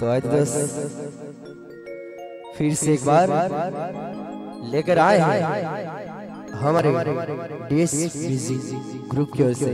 तो आज दोस्त, फिर से एक बार लेकर आए हैं हमारे डीएस म्यूज़िक ग्रुप की ओर से।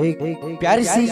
एक प्यारी सी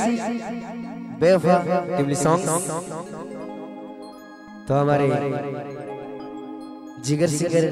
बेवफा टिमली सॉन्ग तो हमारे जिगर सिंगर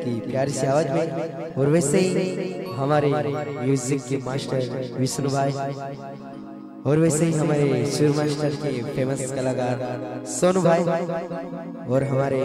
की प्यारी सी आवाज़ में, और वैसे ही हमारे म्यूज़िक के मास्टर विष्णु भाई। और वैसे ही हमारे सुर मास्टर के फ़ेमस कलाकार सोनू भाई और हमारे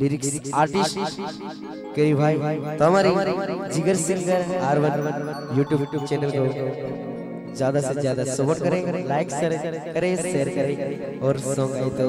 लिरिक्स आर्टिस्ट कई भाई तो हमारे Jigar singer R one YouTube channel को ज़्यादा से ज़्यादा सपोर्ट करें लाइक करें शेयर करें और सॉन्ग आए तो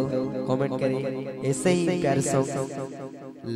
कमेंट करें ऐसे ही प्यारे सॉन्ग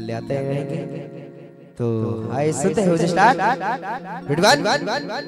लाते रहेंगे। तो आइए सुनते हैं उसे start good one one one one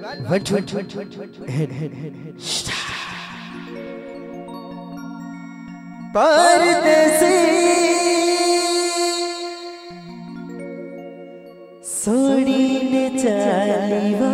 सोड़ी ने चाइवा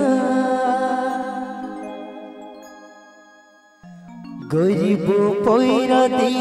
गरीबो पोइरा दी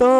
तो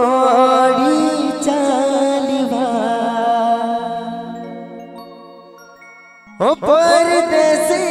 ओ परदेसी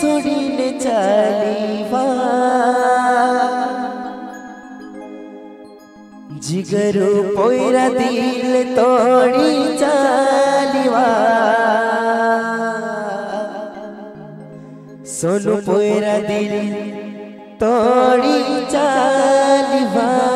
सुनिन चालीवा। जिगरु पोइरा दिल तोड़ी चालीवा। सोनु पोइरा दिल तोड़ी चालीवा।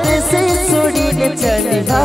परदेसी सोड़ीने चलिवा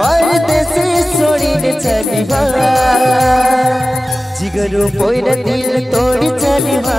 परदेसी सोड़ीने चलिवा जिगरो पोइर दिल तोड़ी चलिवा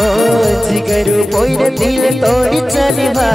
ओ जिगरो पोइर दिल तोड़ी चलिवा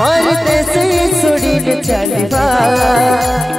परदेसी सोड़ीने चलिवा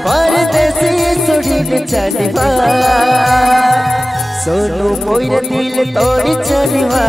परदेसी सोड़ीने चलिवा सोनू पोइर दिल तोड़ी चलवा।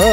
ओ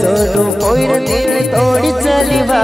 सोनू पोइर दिल तोड़ी चलिवा।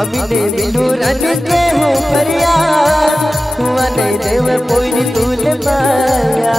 अमिने मिलू रन के हो परिया हुआ देव पोइरी तूल माया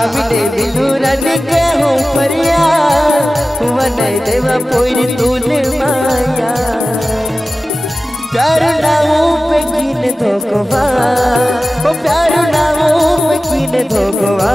अमिने मिलू रन के हो परिया हुआ देव पोइरी तूल माया प्यार नामों पे कीन धोखवा प्यार नामों पे धोखवा।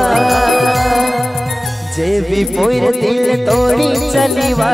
जे भी पोइर दिल तोड़ी चलीवा।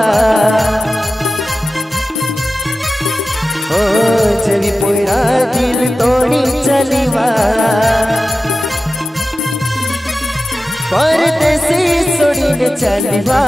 ओ जे भी पोइरा दिल तोड़ी चलीवा। परदेसी सोड़ीने चलीवा।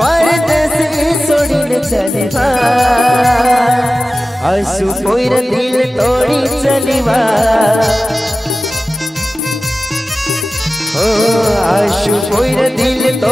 परदेसी सोड़ीने चलीवा। आँसू पोइर दिल तोड़ी चलीवा। दिन त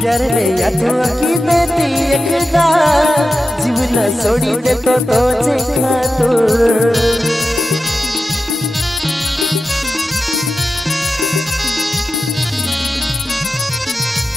प्यार ने यादो की देती एकदा जीवन सोडी देतो तो जेखा तो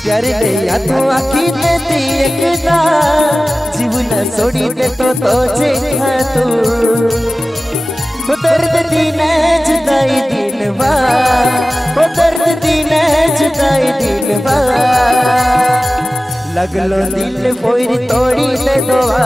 प्यार ने यादो की देती एकदा जीवन सोडी देतो तो जेखा तो दर्द दिन जुदाई दिन बा दर्द दिन जुदाई दिन बा लगलो दिल पोरी तोड़ी दे दोवा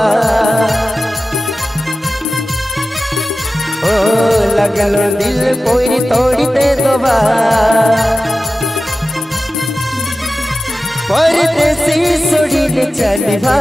ओ, लगलो दिल पोरी तोड़ी दे दोवा परदेसी सोड़ी ने चलवा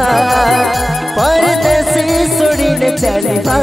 परदेसी सोड़ी ने चलवा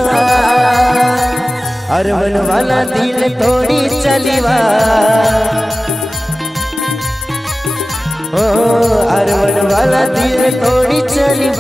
अरवन वाला दिल तोड़ी चलीवा ओ अरवन वाला दिल थोड़ी अरे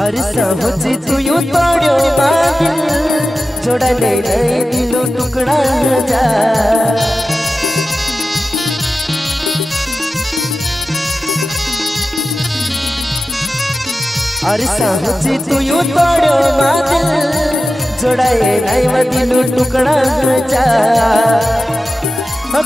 समझ तू यू तोड़ो बादिल जोड़ा ले दिलो टुकड़ा जा। जोड़ाए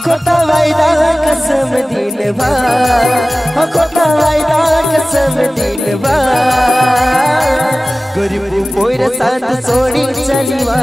खोटा वायदा कसम दिलवा खोटा कसम दिलवा गरीब कोई साथ छोड़ी चलीवा।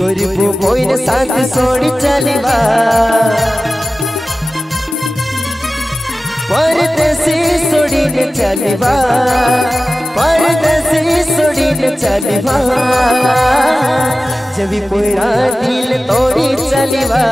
गरीब कोई साथ छोड़ी चलीवा। परदेसी छोड़ी चलीवा। परदेसी चलीवा। जब पूरा दिल तोड़ी चलीवा।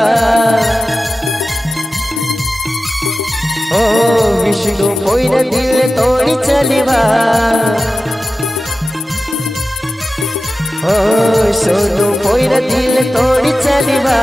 ओ, विष्णु कोई दिल तोड़ी चलवा। ओ, सोनू कोई दिल तोड़ी चलवा।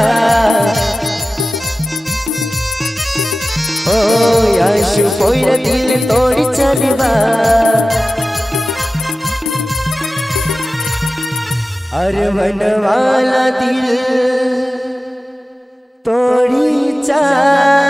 ओ यशु कोई दिल तोड़ी चलिवा। अरवन वाला दिल तोड़ी चाल